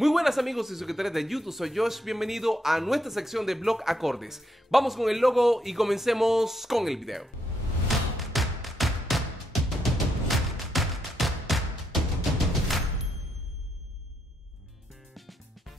Muy buenas amigos y suscriptores de YouTube, soy Josh, bienvenido a nuestra sección de blog acordes. Vamos con el logo y comencemos con el video.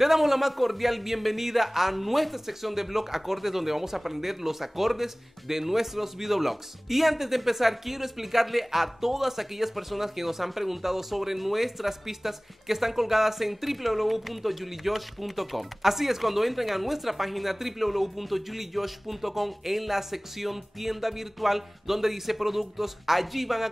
Te damos la más cordial bienvenida a nuestra sección de blog acordes donde vamos a aprender los acordes de nuestros videoblogs. Y antes de empezar quiero explicarle a todas aquellas personas que nos han preguntado sobre nuestras pistas que están colgadas en www.juliejosh.com. Así es, cuando entren a nuestra página www.juliejosh.com en la sección tienda virtual donde dice productos, allí van a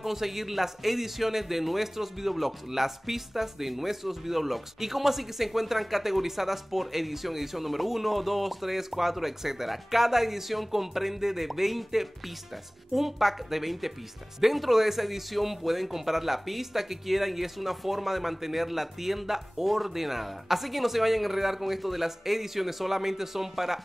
conseguir las ediciones de nuestros videoblogs, las pistas de nuestros videoblogs. Y como así que se encuentran categorizadas por edición, edición número 1, 2, 3, 4, etcétera. Cada edición comprende de 20 pistas, un pack de 20 pistas. Dentro de esa edición pueden comprar la pista que quieran y es una forma de mantener la tienda ordenada. Así que no se vayan a enredar con esto de las ediciones, solamente son para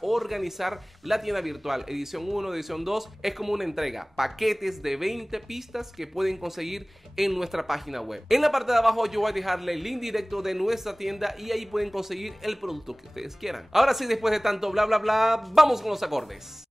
organizar la tienda virtual. Edición 1, edición 2 es como una entrega, paquetes de 20 pistas que pueden conseguir en nuestra página web. En la parte de abajo yo voy a dejarle el link directo de nuestra tienda y ahí pueden conseguir el producto que ustedes quieran. Ahora sí, después de tanto bla bla bla, vamos con los acordes.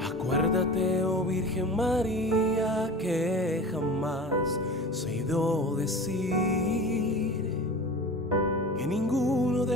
Acuérdate, oh Virgen María, que jamás se ido que ninguno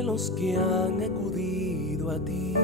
los que han acudido a ti,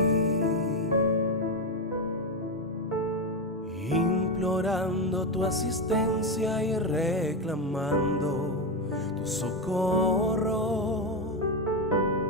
implorando tu asistencia y reclamando tu socorro,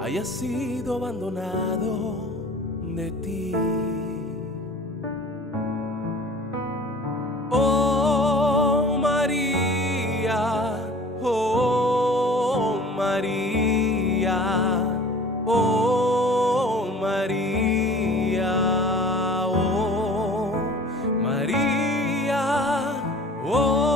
haya sido abandonado de ti.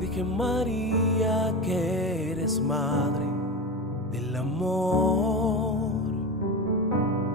Virgen María, que eres madre del amor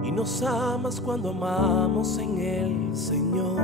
y nos amas cuando amamos en el Señor.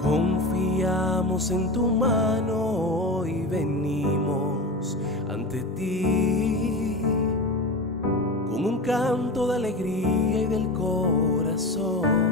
Confiamos en tu mano y venimos ante ti con un canto de alegría y del corazón.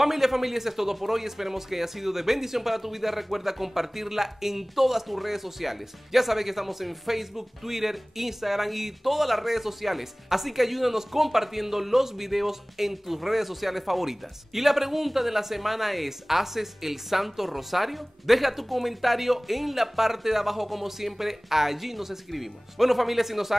Familia, familia, eso es todo por hoy. Esperemos que haya sido de bendición para tu vida. Recuerda compartirla en todas tus redes sociales. Ya sabes que estamos en Facebook, Twitter, Instagram y todas las redes sociales. Así que ayúdanos compartiendo los videos en tus redes sociales favoritas. Y la pregunta de la semana es, ¿haces el Santo Rosario? Deja tu comentario en la parte de abajo como siempre. Allí nos escribimos. Bueno familia, si nos ha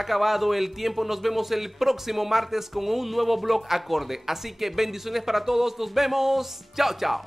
acabado el tiempo, nos vemos el próximo martes con un nuevo blog acorde. Así que bendiciones para todos. Nos vemos. 教教